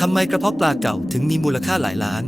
ทำไมกระเพาะปลาเก่าถึงมีมูลค่าหลายล้าน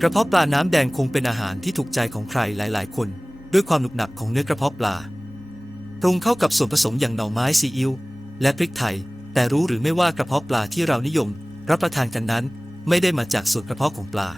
กระเพาะปลาน้ำแดงคงเป็นอาหารที่ถูกใจของใครหลาย ๆ คน ด้วยความหนุบหนับของเนื้อกระเพาะปลาปรุงเข้ากับส่วนผสมอย่างหน่อไม้ซีอิ๊วและพริกไทย แต่รู้หรือไม่ว่ากระเพาะปลาที่เรานิยม รับประทานกันนั้น ไม่ได้มาจากส่วนกระเพาะของปลา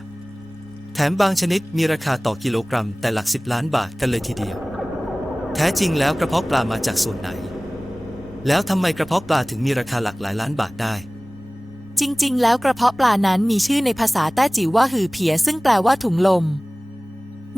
แถมบางชนิดมีราคาต่อกิโลกรัมแต่หลักสิบล้านบาทกันเลยทีเดียว แท้จริงแล้วกระเพาะปลามาจากส่วนไหน แล้วทำไมกระเพาะปลาถึงมีราคาหลักหลายล้านบาทได้ จริง ๆ แล้วกระเพาะปลานั้นมีชื่อในภาษาแต้จิ๋วว่าหือเพีย ซึ่งแปลว่าถุงลม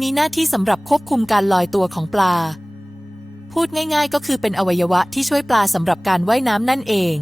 มีหน้าที่สำหรับควบคุมการลอยตัวของปลา พูดง่ายๆ ก็คือเป็นอวัยวะที่ช่วยปลาสำหรับการว่ายน้ำนั่นเอง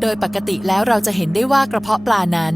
โดยปกติแล้วเราจะเห็นได้ว่ากระเพาะปลานั้น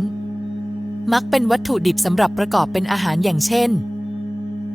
มักเป็นวัตถุดิบสำหรับประกอบเป็นอาหารอย่างเช่น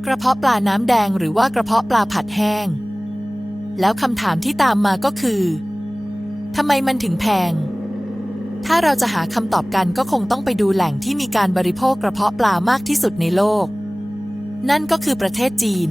กระเพาะปลาน้ำแดงหรือว่ากระเพาะปลาผัดแห้ง แล้วคำถามที่ตามมาก็คือทำไมมันถึงแพง ถ้าเราจะหาคำตอบกันก็คงต้องไปดูแหล่งที่มีการบริโภคกระเพาะปลามากที่สุดในโลก นั่นก็คือประเทศจีน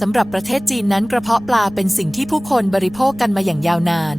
สำหรับประเทศจีนนั้นกระเพาะปลาเป็นสิ่งที่ผู้คนบริโภคกันมาอย่างยาวนาน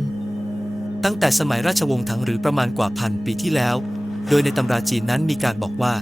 ตั้งแต่สมัยราชวงศ์ถังหรือประมาณกว่าพันปีที่แล้ว โดยในตำราจีนนั้นมีการบอกว่า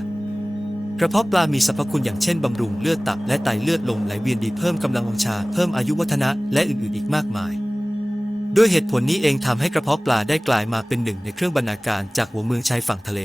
กระเพาะปลามีสรรพคุณอย่างเช่นบำรุงเลือดตับและไตเลือดลมไหลเวียนดีเพิ่มกำลังวังชา เพิ่มอายุวัฒนะและอื่นๆอีกมากมาย ด้วยเหตุผลนี้เองทำให้กระเพาะปลาได้กลายมาเป็นหนึ่งในเครื่องบรรณาการจากหัวเมืองชายฝั่งทะเล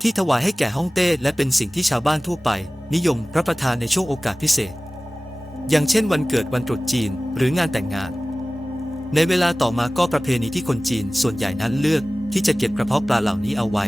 ที่ถวายให้แก่ฮ่องเต้และเป็นสิ่งที่ชาวบ้านทั่วไป นิยมรับประทานในช่วงโอกาสพิเศษ อย่างเช่นวันเกิดวันตรุษจีนหรืองานแต่งงาน ในเวลาต่อมาก็ประเพณีที่คนจีนส่วนใหญ่นั้นเลือกที่จะเก็บกระเพาะปลาเหล่านี้เอาไว้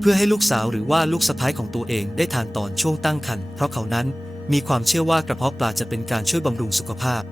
เพื่อให้ลูกสาวหรือว่าลูกสะใภ้ของตัวเองได้ทานตอนช่วงตั้งครรภ์เพราะเขานั้นมีความเชื่อว่ากระเพาะปลาจะเป็นการช่วยบำรุงสุขภาพ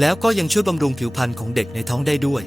แล้วก็ยังช่วยบำรุงผิวพรรณของเด็กในท้องได้ด้วย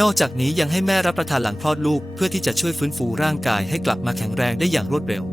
นอกจากนี้ยังให้แม่รับประทานหลังคลอดลูก เพื่อที่จะช่วยฟื้นฟูร่างกายให้กลับมาแข็งแรงได้อย่างรวดเร็ว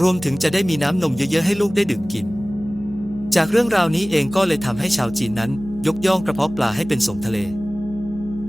รวมถึงจะได้มีน้ำนมเยอะๆให้ลูกได้ดื่มกิน จากเรื่องราวนี้เองก็เลยทำให้ชาวจีนนั้น ยกย่องกระเพาะปลาให้เป็นสมทะเล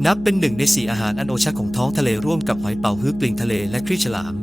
นับเป็นหนึ่งในสี่อาหารอันโอชะของท้องทะเลร่วมกับหอยเป๋าฮื้อปลิงทะเลและครีฉลาม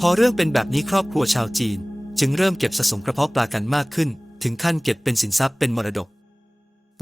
พอเรื่องเป็นแบบนี้ครอบครัวชาวจีน จึงเริ่มเก็บสะสมกระเพาะปลากันมากขึ้น ถึงขั้นเก็บเป็นสินทรัพย์เป็นมรดก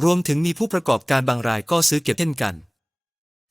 รวมถึงมีผู้ประกอบการบางรายก็ซื้อเก็บเช่นกัน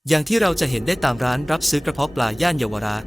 อย่างที่เราจะเห็นได้ตามร้านรับซื้อกระเพาะปลาย่านเยาวราช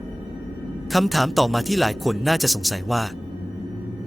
คำถามต่อมาที่หลายคนน่าจะสงสัยว่า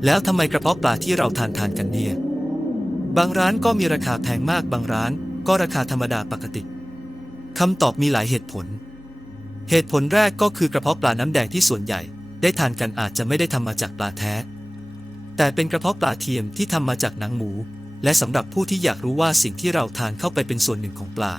แล้วทำไมกระเพาะปลาที่เราทานทานกันเนี่ย บางร้านก็มีราคาแพงมากบางร้านก็ราคาธรรมดาปกติคำตอบมีหลายเหตุผล เหตุผลแรกก็คือกระเพาะปลาน้ำแดงที่ส่วนใหญ่ ได้ทานกันอาจจะไม่ได้ทำมาจากปลาแท้ แต่เป็นกระเพาะปลาเทียมที่ทำมาจากหนังหมู และสำหรับผู้ที่อยากรู้ว่าสิ่งที่เราทานเข้าไปเป็นส่วนหนึ่งของปลา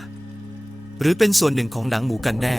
หรือเป็นส่วนหนึ่งของหนังหมูกันแน่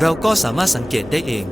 เราก็สามารถสังเกตได้เอง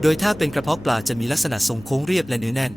โดยถ้าเป็นกระเพาะปลาจะมีลักษณะทรงโค้งเรียบและเนื้อแน่น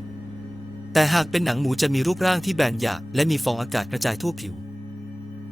แต่หากเป็นหนังหมูจะมีรูปร่างที่แบนหยาบและมีฟองอากาศกระจายทั่วผิว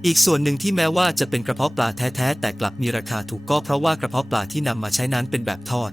อีกส่วนหนึ่งที่แม้ว่าจะเป็นกระเพาะปลาแท้ๆแต่กลับมีราคาถูกก็เพราะว่ากระเพาะปลาที่นำมาใช้นั้นเป็นแบบทอด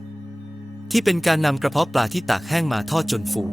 ที่เป็นการนำกระเพาะปลาที่ตากแห้งมาทอดจนฟู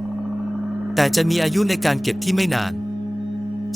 แต่จะมีอายุในการเก็บที่ไม่นาน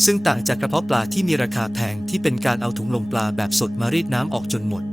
ซึ่งต่างจากกระเพาะปลาที่มีราคาแพงที่เป็นการเอาถุงลมปลาแบบสดมารีดน้ำออกจนหมด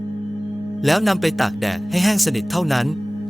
แล้วนำไปตากแดดให้แห้งสนิทเท่านั้น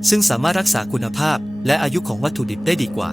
ซึ่งสามารถรักษาคุณภาพและอายุของวัตถุดิบได้ดีกว่า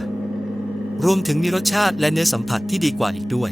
รวมถึงมีรสชาติและเนื้อสัมผัสที่ดีกว่าอีกด้วย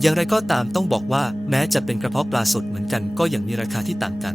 อย่างไรก็ตามต้องบอกว่าแม้จะเป็นกระเพาะปลาสดเหมือนกันก็ยังมีราคาที่ต่างกัน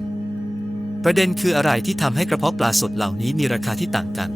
ประเด็นคืออะไรที่ทำให้กระเพาะปลาสดเหล่านี้มีราคาที่ต่างกัน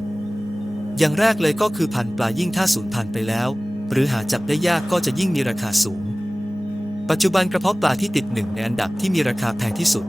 อย่างแรกเลยก็คือพันธุ์ปลายิ่งถ้าสูญพันธุ์ไปแล้ว หรือหาจับได้ยากก็จะยิ่งมีราคาสูง ปัจจุบันกระเพาะปลาที่ติดหนึ่งในอันดับที่มีราคาแพงที่สุด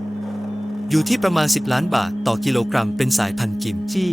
อยู่ที่ประมาณ 10 ล้านบาทต่อกิโลกรัมเป็นสายพันธุ์กิมจี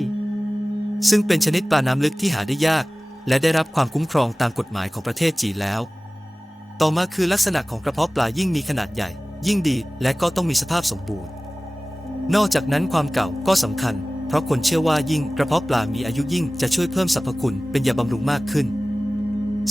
ซึ่งเป็นชนิดปลาน้ำลึกที่หาได้ยาก และได้รับความคุ้มครองตามกฎหมายของประเทศจีนแล้ว ต่อมาคือลักษณะของกระเพาะปลายิ่งมีขนาดใหญ่ ยิ่งดีและก็ต้องมีสภาพสมบูรณ์ นอกจากนั้นความเก่าก็สำคัญ ราะคนเชื่อว่ายิ่งกระเพาะปลามีอายุยิ่งจะช่วยเพิ่มสรรพคุณเป็นยาบำรุงมากขึ้น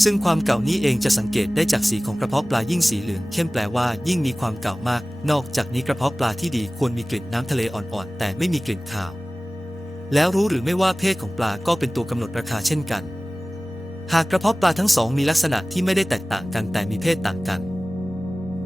ซึ่งความเก่านี้เองจะสังเกตได้จากสีของกระเพาะปลายิ่งสีเหลืองเข้มแปลว่ายิ่งมีความเก่ามาก นอกจากนี้กระเพาะปลาที่ดีควรมีกลิ่นน้ำทะเลอ่อนๆ แต่ไม่มีกลิ่นคาว แล้วรู้หรือไม่ว่าเพศของปลาก็เป็นตัวกำหนดราคาเช่นกัน หากกระเพาะปลาทั้งสองมีลักษณะที่ไม่ได้แตกต่างกันแต่มีเพศต่างกัน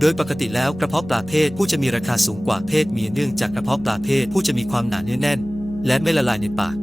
โดยปกติแล้วกระเพาะปลาเพศผู้จะมีราคาสูงกว่าเพศเมียเนื่องจากกระเพาะปลาเพศผู้จะมีความหนาเนื้อแน่น และไม่ละลายในปาก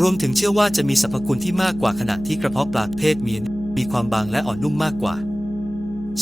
รวมถึงเชื่อว่าจะมีสรรพคุณที่มากกว่าขณะที่กระเพาะปลาเพศเมียมีความบางและอ่อนนุ่มมากกว่า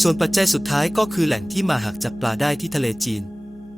ส่วนปัจจัยสุดท้ายก็คือแหล่งที่มาหากจับปลาได้ที่ทะเลจีน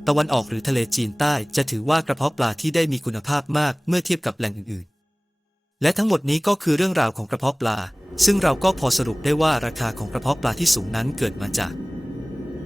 ตะวันออกหรือทะเลจีนใต้จะถือว่ากระเพาะปลาที่ได้มีคุณภาพมากเมื่อเทียบกับแหล่งอื่นๆ และทั้งหมดนี้ก็คือเรื่องราวของกระเพาะปลา ซึ่งเราก็พอสรุปได้ว่าราคาของกระเพาะปลาที่สูงนั้นเกิดมาจาก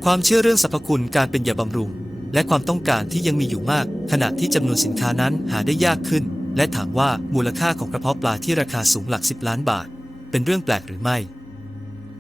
ความเชื่อเรื่องสรรพคุณการเป็นยาบำรุง และความต้องการที่ยังมีอยู่มาก ขณะที่จำนวนสินค้านั้นหาได้ยากขึ้น และถามว่ามูลค่าของกระเพาะปลาที่ราคาสูงหลักสิบล้านบาท เป็นเรื่องแปลกหรือไม่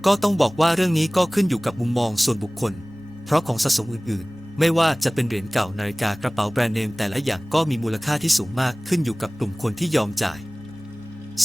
ก็ต้องบอกว่าเรื่องนี้ก็ขึ้นอยู่กับมุมมองส่วนบุคคล เพราะของสะสมอื่นๆ ไม่ว่าจะเป็นเหรียญเก่านาฬิกากระเป๋าแบรนด์เนมแต่ละอย่างก็มีมูลค่าที่สูงมากขึ้นอยู่กับกลุ่มคนที่ยอมจ่าย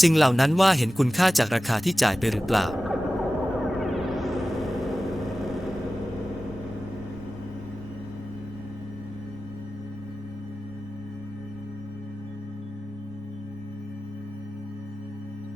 สิ่งเหล่านั้นว่าเห็นคุณค่าจากราคาที่จ่ายไปหรือเปล่า